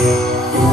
Música